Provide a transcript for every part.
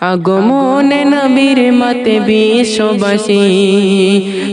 আগমনে নবীর মতে বিশ্ববাসী।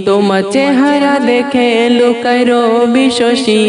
তোমার চেহারা দেখে লুকায় বিশ্বসী।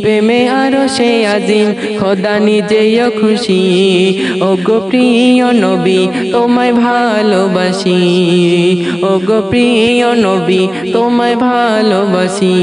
প্রেমে আরও সে আজিম, খোদা নিজেও খুশি। ও প্রিয় নবী, তোমায় ভালোবাসি। ও প্রিয় নবী, তোমায় ভালোবাসি।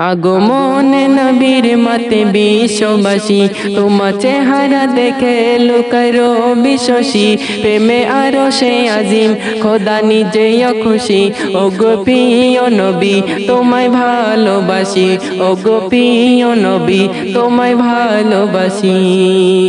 আগমনে নবীর মতে বিশ্ববাসী, তোমার চেহারা দেখে লুকারো বিশ্বসী, প্রেমে আরও সে আজিম, খোদা নিজেই খুশি ও গো প্রিয় নবী, তোমায় ভালোবাসি। ও গো প্রিয় নবী, তোমায় ভালোবাসি।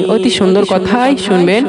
অতি সুন্দর কথাই শুনবেন।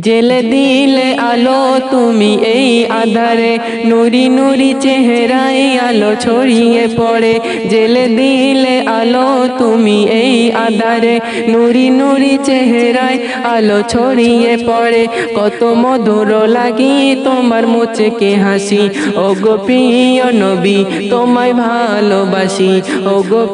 জেলে দিলে আলো, তুমি এই আধারে। নুরি নুরি চেহারায় আলো ছড়িয়ে পড়ে। জেলে দিলে আলো, তুমি এই আধারে। নুরি নুরি চেহারায় আলো ছড়িয়ে পড়ে। কত মধুর লাগি তোমার মুচকে হাসি। ও গো প্রিয় নবী, তোমায় ভালোবাসি। ও গো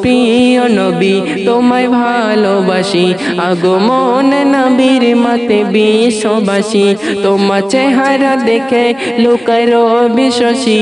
প্রিয় নবী, তোমায় ভালোবাসি। আগমন নবীর মতে বিশ্ববাসী, তোমার চেহারা দেখে লোকের বিশ্বাসী।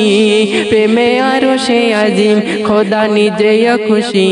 প্রেমে আরও সে আজিম, খোদা নিজে খুশি।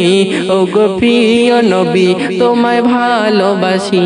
ও গোপ্রিয় নবী, তোমায় ভালোবাসি।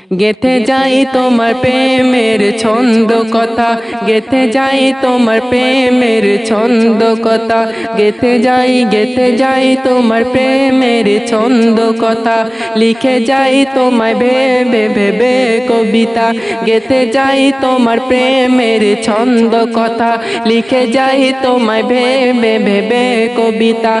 গেথে যাই তোমার প্রেমের ছন্দ কথা। গেথে যাই তোমার প্রেমের ছন্দ কথা। গেথে যাই গেথে যাই তোমার প্রেমের ছন্দ কথা। লিখে যাই তোমায় ভেবে ভেবে কবিতা। গেথে যাই তোমার প্রেমের ছন্দ কথা। লিখে যাই তোমায় ভেবে ভেবে কবিতা।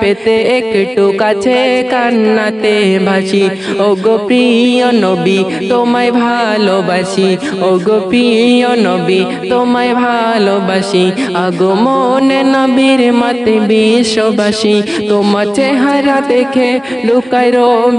পেতে একটু কাছে কান্নাতে ভাসি। ও গো প্রিয় নবী তোমায় ভালোবাসি। ও গো প্রিয় নবী, তোমায় ভালোবাসি। আগমন নবীর মতে বিশ্ববাসী। তোমার চেহারা দেখে লুকায়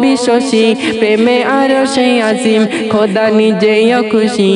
বিশ্বসী। প্রেমে আর সেই আজিম, খোদা নিজে খুশি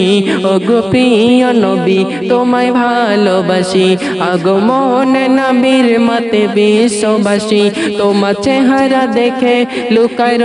ও গো প্রিয় নবী, তোমায় ভালোবাসি। আগমন নবীর মতে বিশ্ববাসী। তোমার চেহারা দেখে লুকায়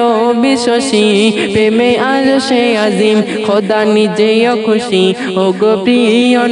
বিশ্বসী। প্রেমে আর সে আজিম খোদা নিজে খুশি। ও গো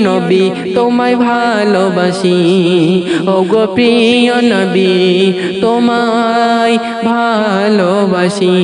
নবী তোমায় ভালোবাসি। ও গো নবী তোমায় ভালোবাসি।